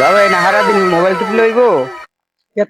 বাবা এনে হারা দিন মোবাইল টিপলে হইব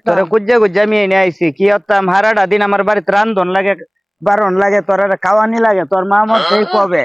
তোরে গুজ্জা গুজ্জা আমি এনে আইছি। কি হতাম হারাটা দিন আমার বাড়িতে রান্ধন লাগে বারণ লাগে তোর আর খাওয়ানি লাগে তোর মা আমার সেই কবে?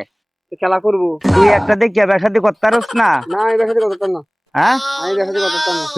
খেলা করব। তুই একটা দেখিয়া বেসাদি করতারস না? না আমি বেসাতে না। হ্যাঁ?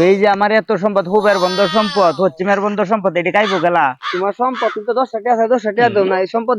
এই যে আমার এত সম্পদ হুবের বন্ধ সম্পদ হচ্ছিমের বন্ধ সম্পদ এটি খাইবো গেলা? তোমার সম্পদ তো দশটা টাকা আছে দশটা টাকা দাও না এই সম্পদ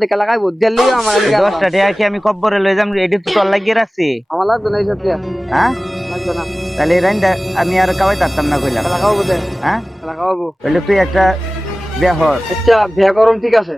আমার আমি গেলাম। দশটা টাকা কি আমি কব্বরে লই যাম এটি তো তোর লাগিয়ে রাখছি। আমার না হ্যাঁ? তাহলে আমি আর না কইলাম। হ্যাঁ? খেলা তুই একটা আচ্ছা বিয়া করম ঠিক আছে।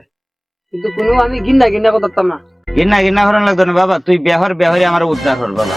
কিন্তু কোনো আমি গিন্না গিন্না করতাম না। গিন্না গিন্না হরণ লাগতো না বাবা। তুই আমার উদ্ধার হল বাবা।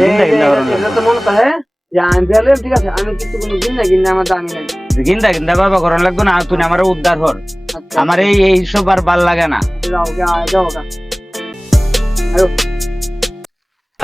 গিন্না গিন্না হরণ লাগতো। মনে থাকে যে আমি বিয়া ঠিক আছে। আমি কিন্তু কোনো গিন্না গিন্না আমার দামি নাই। গিন্দা গিন্দা বাবা করণ লাগতো না। আমার উদ্ধার হর আচ্ছা। আমার এই এইসব আর ভালো লাগে না। যাও যাও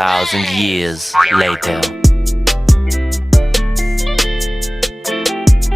thousand years later.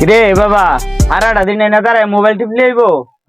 রে বাবা সারাটা দিন এনে দাঁড়ায় মোবাইল টিপলে আইব?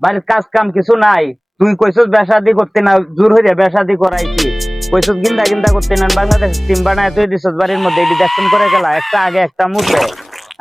বাড়ির কাজ কাম কিছু নাই। তুই কইছস বেসাদি করতে না জোর হইয়া বেসাদি করাইছি। কইছস গিন্দা গিন্দা করতে না বাংলাদেশ টিম বানায় তুই দিছস বাড়ির মধ্যে এটি দেখছেন করে গেলা একটা আগে একটা মুখে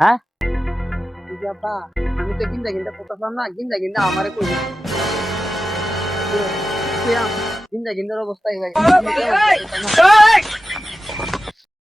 হ্যাঁ? বাবা আমি তো গিন্না গিন্না করতাম না গিন্না গিন্না আমারে কই দিছে। জিন্দার অবস্থা হয়ে ভাই